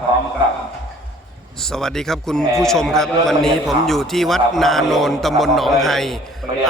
พร้อมกับสวัสดีครับคุณผู้ชมครับ วันนี้ผมอยู่ที่วัดนาโนนตำบลหนองไฮ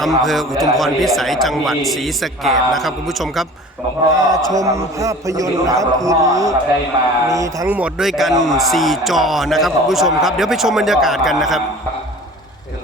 อำเภออุทุมพรพิสัยจังหวัดศรีสะเกดนะครับ คุณผู้ชมครับมาชมภาพยนตร์นะครับคืนนี้มีทั้งหมดด้วยกัน 4 จอนะครับคุณผู้ชมครับ เดี๋ยวไปชมบรรยากาศกันนะครับ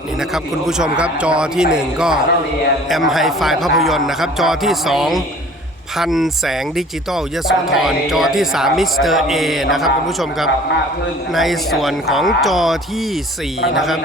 นี่นะครับคุณผู้ชมครับจอทีหนึ่1 ก็แอมไฮไฟภาพยนตร์นะครับ จอที่ 2 พันแสงดิจิตอลยโสธรจอที่ 3 มิสเตอร์เอนะครับคุณผู้ชมครับ ในส่วนของจอทีสี่ 4 นะครับ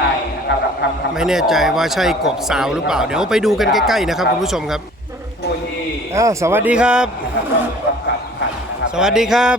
ไม่แน่ใจว่าใช่กบสาวหรือเปล่า เดี๋ยวไปดูกันใกล้ๆนะครับคุณผู้ชมครับสวัสดีครับ สวัสดีครับ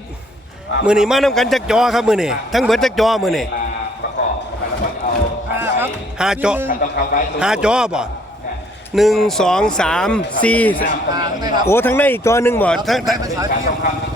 มือนี้มาน้ำกันจักจอครับมือนี้ทั้งเบิดจักจอมือนี้มาประกอบแล้วก็เอาห้าจอห้าจอบ่ หนึ่งสองสามสี่โอ้ทั้งในอีกจอหนึ่งบ่ทั้งทั้ง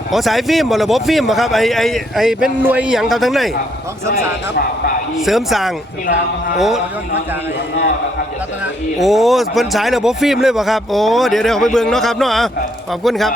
โอ้สายฟิล์มบ่ระบบฟิล์มบ่ครับไอไอไอเป็นหน่วยอหย่างครับทั้งในของเสริมสร้างครับเสริมสร้างโอ้ย่นมาจากไอ้รัตนะโอ้เพิ่นฉายระบบฟิล์มเลยบ่ครับโอ้เดี๋ยวเดี๋ยวไปเบิ่งเนาะครับเนาะอะขอบคุณครับ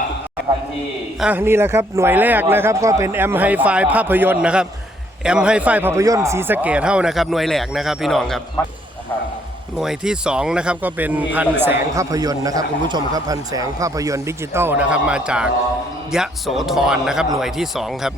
พันที่อะนี่แหละครับหน่วยแรกนะครับก็เป็นแอมไฮไฟภาพยนตร์นะครับแอมไฮไฟภาพยนตร์สีสะเกตเท่านะครับหน่วยแรกนะครับพี่น้องครับ หน่วยที่สองนะครับก็เป็นพันแสงภาพยนตร์นะครับคุณผู้ชมครับพันแสงภาพยนตร์ดิจิตอลนะครับมาจากยะโสธรนะครับหน่วยที่สองครับ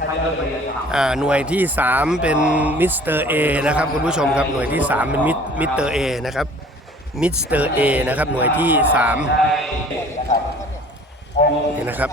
อ่าหน่วยที่สามเป็นมิสเตอร์เอนะครับคุณผู้ชมครับหน่วยที่สามเป็นมิสเตอร์เอนะครับมิสเตอร์เอนะครับหน่วยที่สามนี่นะครับ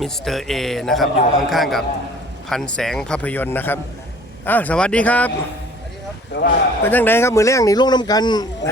มิสเตอร์เอนะครับอยู่ข้างๆกับพันแสงภาพยนตร์นะครับอะสวัสดีครับ เป็นจังไดครับมือแรกนี่ลงน้ำกัน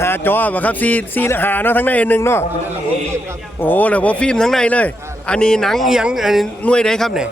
หาจอป่ะครับซีซีหาเนาะทั้งในหนึ่งเนาะโอ้แล้วบ่ฟิล์มทั้งในเลย อันนี้หนังอิหยังอันนี้หน่วยใดครับเนี่ย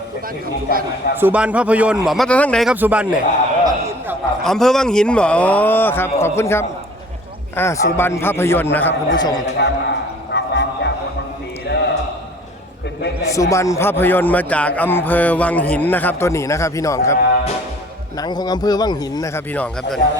สุบรรณภาพยนตร์บ่มาจากทางไหนครับสุบรรณเนี่ยอำเภอวังหินบ่อ๋อครับขอบคุณครับอ่าสุบรรณภาพยนตร์นะครับคุณผู้ชมสุบรรณภาพยนตร์มาจากอำเภอวังหินนะครับตัวนี้นะครับพี่น้องครับ หนังของอำเภอวังหินนะครับพี่น้องครับตัวนี้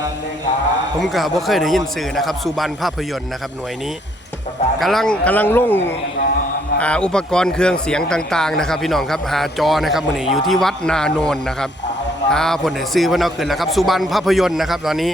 ผมก็บ่เคยได้ยินสื่อนะครับสุบรรณภาพยนตร์นะครับหน่วยนี้กำลังกำลังลงอ,อุปกรณ์เครื่องเสียงต่างๆนะครับ พี่น้องครับหาจอนะครับมื้อนี้อยู่ที่วัดนาโนนนะครับอาผลได้ซื้อเพิ่นเอาขึ้นแล้วครับสุบรรณภาพยนตร์นะครับ ตอนนี้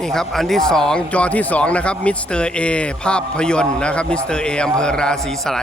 นี่ครับอันที่ 2 จอที่2นะครับมิสเตอร์เอภาพยนตร์นะครับมิสเตอร์เออำเภอราศีสไล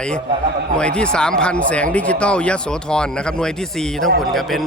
หน่วยที่ 3,000 แสงดิจิตอลยโสธรนะครับหน่วยที่ 4 ทั้งหมดก็เป็น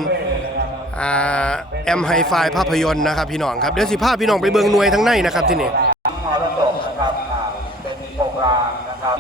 แอมไฮไฟภาพยนตร์นะครับพี่น้องครับเดี๋ยวสิพาพี่น้องไปเบิ่งหน่วยทั้งในนะครับที่นี่มรดกนะครับอ่าเป็นโปรแกรมนะครับ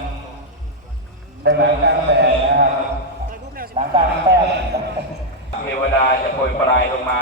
เป็นหนังกลางแปลงนะครับหนังกลางแปลงเทวดาจะโปรยปลายลงมา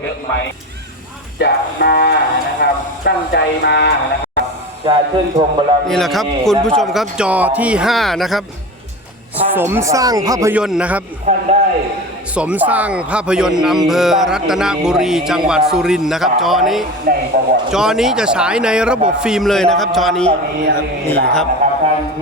เยอะไหมจะมานะครับตั้งใจมานะครับจะชื่นชมบารมีนี่แหละครับ คุณผู้ชมครับจอที่ 5 นะครับ สมสร้างภาพยนตร์นะครับท่านได้ สมสร้างภาพยนตร์อำเภอรัตนบุรี จังหวัดสุรินทร์นะครับ จอนี้ในประวัติจอนี้จะฉายในระบบฟิล์มเลยนะครับ จอนี้นะครับนี่ครับ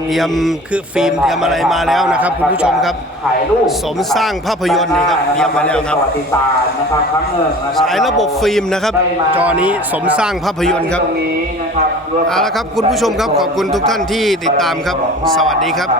เตรียมคือฟิล์มเตรียมอะไรมาแล้วนะครับคุณผู้ชมครับถ่ายรูปสมสร้างภาพยนตร์นี่ครับเตรียมมาแล้วครับประวัติศาสตร์นะครับครั้งหนึ่งนะครับฉายระบบฟิล์มนะครับ จอนี้สมสร้างภาพยนตร์ครับตรงนี้นะครับวมเอาละครับคุณผู้ชมครับขอบคุณทุกท่านที่ติดตามครับ สวัสดีครับ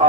ค